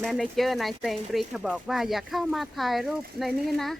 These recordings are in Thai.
แมเนเจอร์นายเซงบรีเขาบอกว่าอย่าเข้ามาถ่ายรูปในนี้นะ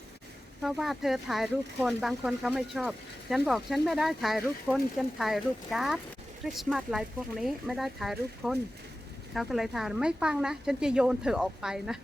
เพราะว่าเธอถ่ายรูปคนบางคนเขาไม่ชอบ ฉันบอกฉันไม่ได้ถ่ายรูปคนฉันถ่ายรูปการ์ดคริสต์มาสอะไรพวกนี้ไม่ได้ถ่ายรูปคนเขาก็เลยถามไม่ฟังนะ ฉันจะโยนเธอออกไปนะ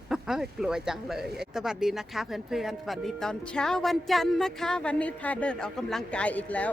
กลัวจังเลย สวัสดีนะคะเพื่อนๆสวัสดีตอนเช้าวันจันทร์นะคะ วันนี้พาเดินออกกำลังกายอีกแล้ว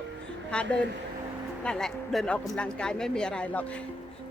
พาเดินนั่นแหละ เดินออกกำลังกายไม่มีอะไรหรอก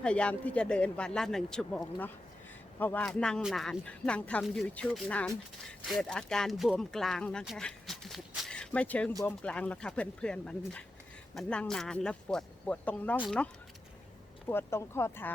พยายามที่จะเดินวันละหนึ่งชั่วโมงเนาะ เพราะว่านั่งนาน นั่งทำยูทูบนาน เกิดอาการบวมกลางนะคะ ไม่เชิงบวมกลางหรอกค่ะเพื่อนๆมันมันนั่งนานแล้วปวดปวดตรงน่องเนาะปวดตรงข้อเท้า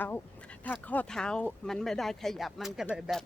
ถ้าข้อเท้ามันไม่ได้ขยับมันก็เลยแบบ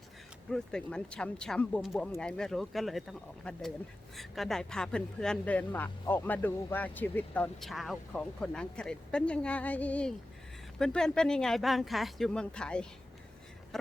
รู้สึกมันช้ำๆบวมๆไงไม่รู้ก็เลยต้องออกมาเดิน ก็ได้พาเพื่อนๆเดินมาออกมาดูว่าชีวิตตอนเช้าของคนอังกฤษเป็นยังไง เพื่อนๆเป็นยังไงบ้างคะอยู่เมืองไทย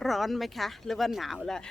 ร้อนไหมคะ หรือว่าหนาวละ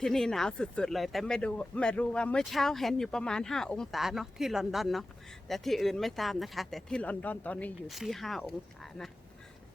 ที่นี่หนาวสุดๆเลย แต่ไม่ดูไม่รู้ว่าเมื่อเช้าเห็นอยู่ประมาณ 5 องศาเนาะที่ลอนดอนเนาะแต่ที่อื่นไม่ทราบนะคะ แต่ที่ลอนดอนตอนนี้อยู่ที่ 5 องศานะ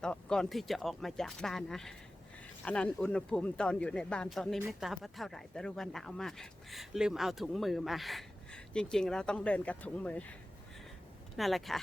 ตอก่อนที่จะออกมาจากบ้านนะอันนั้นอุณหภูมิตอนอยู่ในบ้านตอนนี้ไม่ทราบว่าเท่าไหร่แต่รู้ว่าหนาวมากลืมเอาถุงมือมา จริงๆ เราต้องเดินกับถุงมือนั่นแหละค่ะ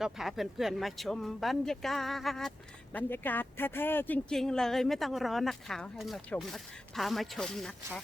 ก็พาเพื่อนๆมาชมบรรยากาศ บรรยากาศแท้ๆจริง ๆ เลย ไม่ต้องรอนักข่าวให้มาชม พามาชมนะคะ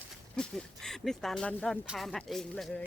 นิสานลอนดอนพามาเองเลย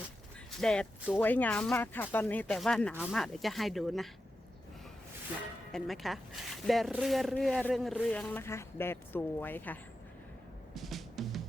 แดดสวยงามมากค่ะตอนนี้แต่ว่าหนาวมากเดี๋ยวจะให้ดูนะเห็นไหมคะ แดดเรือเรือเรืองเรืองนะคะ แดดสวยค่ะ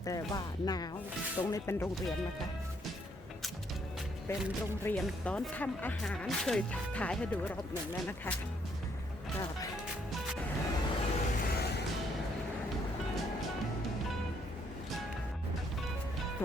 แต่ว่าหนาวตรงนี้เป็นโรงเรียนนะคะ เป็นโรงเรียนตอนทำอาหารเคยถ่ายให้ดูรอบหนึ่งแล้วนะคะก็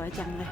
วยจังเลย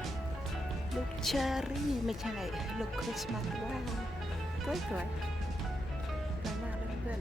ลูกเชอรี่ไม่ใช่ ลูกคริสต์มาสว้าวสวยสวยสวยมากเลยเพื่อน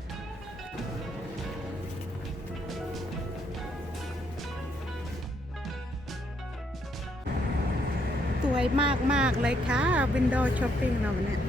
สวยมากมากๆเลยค่ะ วินโดว์ช้อปปิ้งเราเนี่ย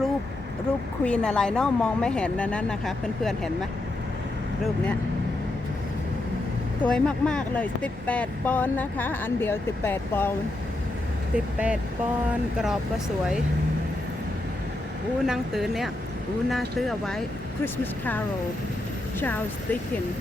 รูป รูปควีนอะไรเนาะมองไม่เห็นนะนั้นนะคะ เพื่อนๆเห็นไหมรูปเนี้ยสวยมากๆเลย 18 ปอนด์นะคะ อันเดียว 18 ปอนด์18 ปอนด์กรอบก็สวย อู้นางตื่นเนี่ย อู้น่าซื้อเอาไว้ Christmas Carol Charles Dickens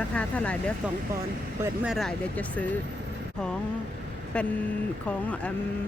ราคาเท่าไหร่เดี๋ยวสองปอนด์เปิดเมื่อไหร่เดี๋ยวจะซื้อของเป็นของอืม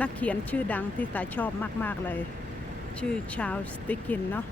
นักเขียนชื่อดังที่ตาชอบมาก ๆ เลย ชื่อชา l สติกินเนาะ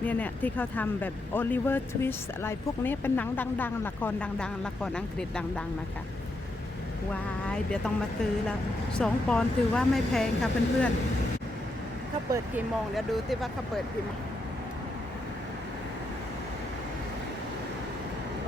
เนี่ยเนี่ยที่เขาทำแบบโอลิเวอร์ทวิสอะไรพวกนี้เป็นหนังดัง ๆ ละครดัง ๆ ละครอังกฤษดัง ๆ นะคะวายเดี๋ยวต้องมาซื้อแล้วสองปอนถือว่าไม่แพงค่ะเพื่อนๆเขาเปิดกี่โมงเดี๋ยวดูที่ว่าเขาเปิดกี่โมง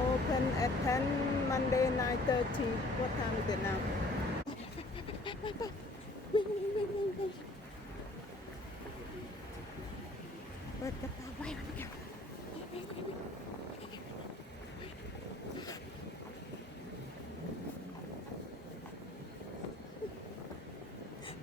Open at 10 Monday 9:30 What time is it now เปิดกระเป๋าไว้มันกัน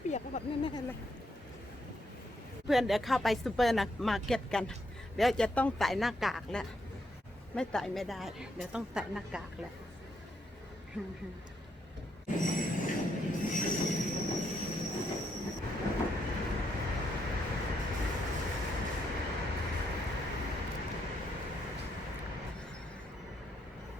เปียกหมดแน่ๆเลย เพื่อนเดี๋ยวเข้าไปซูเปอร์นะมาร์เก็ตกัน เดี๋ยวจะต้องใส่หน้ากากแล้ว ไม่ใส่ไม่ได้ เดี๋ยวต้องใส่หน้ากากแล้ว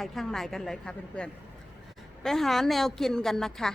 ไปข้างในกันเลยค่ะเพื่อนๆ ไปหาแนวกินกันนะคะ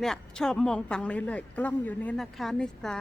เนี่ยชอบมองฝั่งนี้เลย กล้องอยู่นี่นะคะนิสา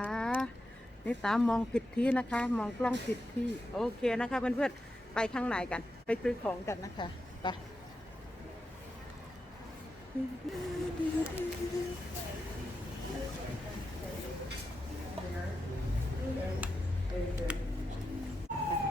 นิสามองผิดที่นะคะ มองกล้องผิดที่โอเคนะคะเพื่อนๆไปข้างในกัน ไปซื้อของกันนะคะไป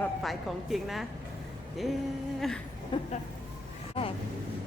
รถไฟของจริงนะ เย้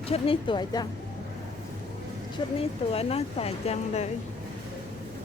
ชุดนี้สวยจัง ชุดนี้สวยน่าใส่จังเลย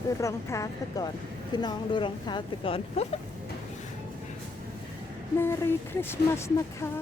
ดูรองเท้าซะก่อน พี่น้องดูรองเท้าซะก่อน Merry Christmas นะคะ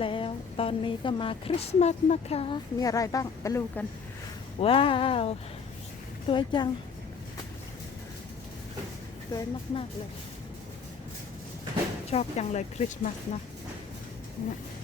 แล้วตอนนี้ก็มาคริสต์มาสนะคะ มีอะไรบ้างไปดูกัน ว้าวสวยจังสวยมาก ๆ เลย ชอบจังเลยคริสต์มาสนะ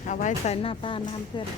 เอาไว้ใส่หน้าบ้านนะเพื่อน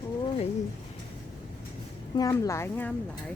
โอ้ย งามหลายงามหลาย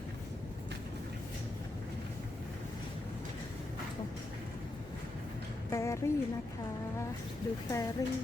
แฟรี่นะคะ ดูแฟรี่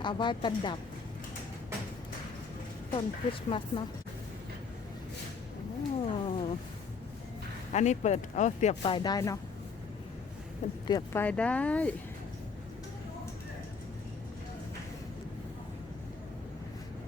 เอาไว้ประดับ ต้นคริสต์มาสเนาะ อันนี้เปิดเออเสียบไฟได้เนาะเสียบไฟได้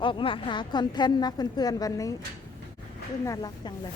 ออกมาหาคอนเทนต์นะเพื่อนๆวันนี้น่ารักจังเลย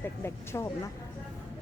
เด็กๆชอบนะ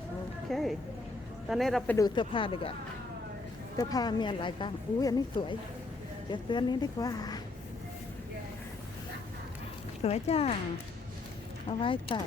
โอเค ตอนนี้เราไปดูเสื้อผ้าดีกว่าเสื้อผ้ามีอะไรบ้างอุ้ยอันนี้สวย เดี๋ยวเสื้อนี้ดีกว่า สวยจังเอาไว้ใส่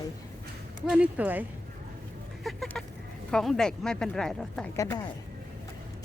ว่านี่สวย ของเด็กไม่เป็นไรเราใส่ก็ได้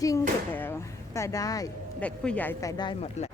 จริงสุดแล้วใส่ได้เด็กผู้ใหญ่ใส่ได้หมดแหละ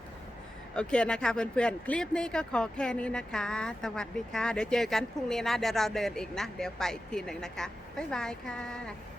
โอเคนะคะเพื่อนๆ คลิปนี้ก็ขอแค่นี้นะคะ สวัสดีค่ะ เดี๋ยวเจอกันพรุ่งนี้นะ เดี๋ยวเราเดินอีกนะ เดี๋ยวไปอีกทีหนึ่งนะคะ บ๊ายบายค่ะ